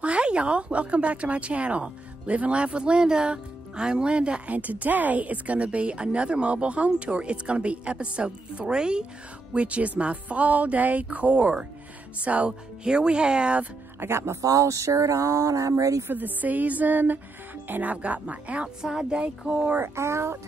Well, hey, y'all. Welcome back to my channel, Live and Laugh with Linda. I'm Linda, and today it's going to be another mobile home tour. It's going to be episode three, which is my fall day decor. So here we have, I got my fall shirt on. I'm ready for the season, and I've got my outside decor out.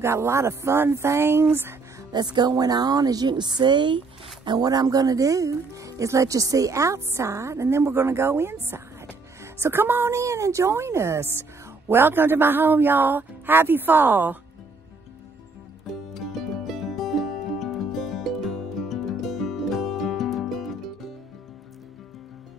Got a lot of fun things that's going on, as you can see. And what I'm going to do is let you see outside, and then we're going to go inside. So come on in and join us. Welcome to my home, y'all. Happy fall.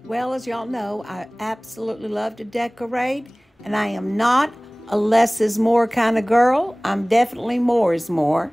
Well, as y'all know, I absolutely love to decorate, and I am not a less is more kind of girl. I'm definitely more is more,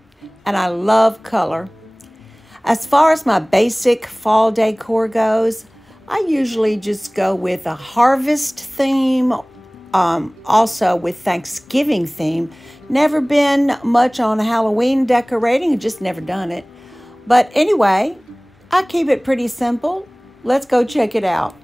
and I love color. As far as my basic fall decor goes, I usually just go with a harvest theme, um, also with Thanksgiving theme. Never been much on Halloween decorating, just never done it. But anyway, I keep it pretty simple. Let's go check it out.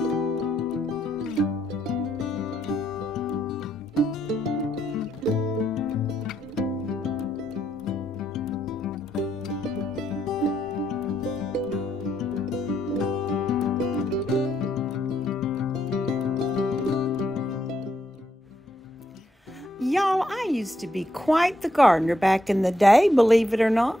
Used to be quite the gardener back in the day, believe it or not.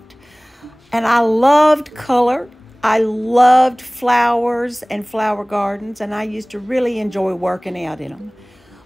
And I loved color. I loved flowers and flower gardens, and I used to really enjoy working out in them.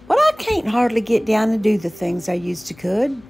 But I can't hardly get down and do the things I used to could,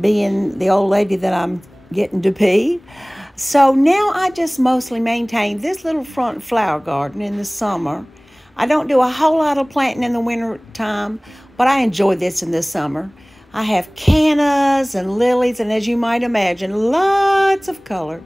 being the old lady that I'm getting to be. So now I just mostly maintain this little front flower garden in the summer. I don't do a whole lot of planting in the winter time, but I enjoy this in the summer. I have cannas and lilies, and as you might imagine, lots of color.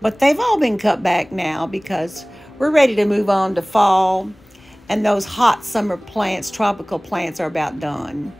But they've all been cut back now because we're ready to move on to fall, and those hot summer plants, tropical plants, are about done.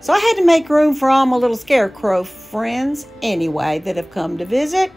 So I had to make room for all my little scarecrow friends anyway that have come to visit.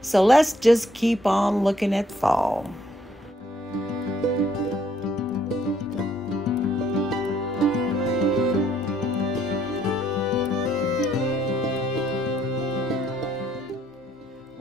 So let's just keep on looking at fall.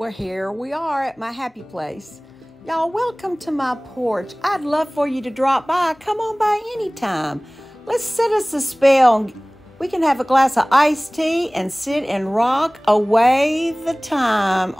Well, here we are at my happy place. Y'all, welcome to my porch. I'd love for you to drop by. Come on by anytime. Let's set us a spell. We can have a glass of iced tea and sit and rock away the time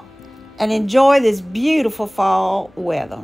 and enjoy this beautiful fall weather.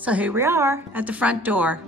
So here we are at the front door.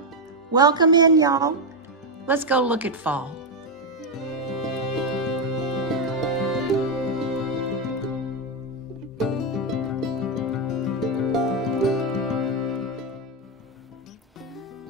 Welcome in, y'all. Let's go look at fall.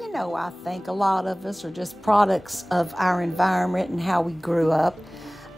You know, I think a lot of us are just products of our environment and how we grew up.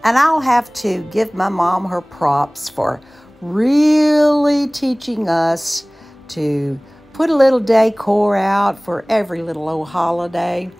And I'll have to give my mom her props for really teaching us to put a little decor out for every little old holiday.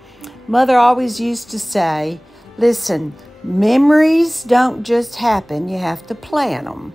Mother always used to say, listen, memories don't just happen, you have to plan them.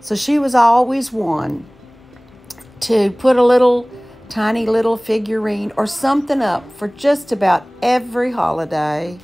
So she was always one to put a little tiny little figurine or something up for just about every holiday.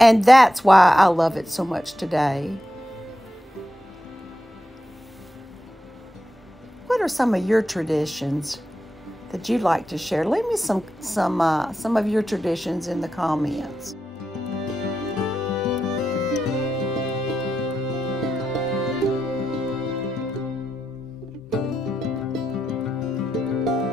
And that's why I love it so much today. What are some of your traditions that you'd like to share? Leave me some some uh, some of your traditions in the comments.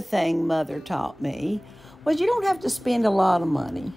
Another thing mother taught me was you don't have to spend a lot of money.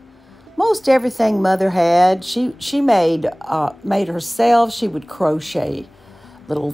Most everything mother had, she she made uh, made herself. She would crochet little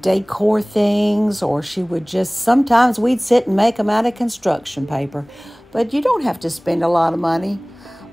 decor things, or she would just sometimes we'd sit and make them out of construction paper. But you don't have to spend a lot of money.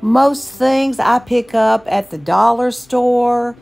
Most things I pick up at the dollar store.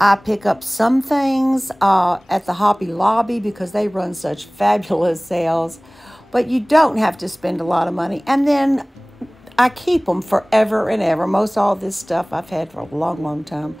I pick up some things uh, at the Hobby Lobby because they run such fabulous sales. But you don't have to spend a lot of money. And then I keep them forever and ever. Most all this stuff I've had for a long, long time.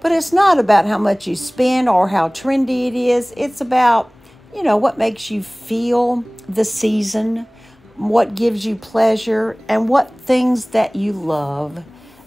But it's not about how much you spend or how trendy it is. It's about, you know, what makes you feel the season, what gives you pleasure, and what things that you love.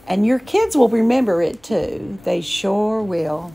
And your kids will remember it too. They sure will.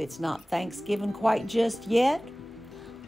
It's not Thanksgiving quite just yet,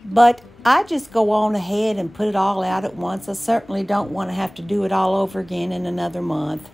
but I just go on ahead and put it all out at once. I certainly don't want to have to do it all over again in another month.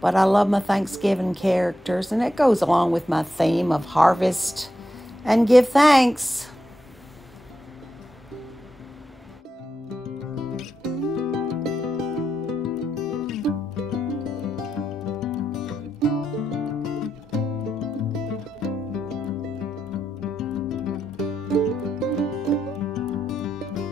But I love my Thanksgiving characters, and it goes along with my theme of harvest and give thanks.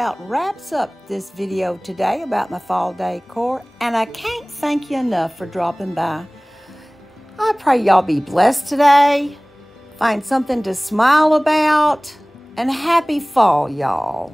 About wraps up this video today about my fall decor. And I can't thank you enough for dropping by. I pray y'all be blessed today. Find something to smile about. And happy fall, y'all.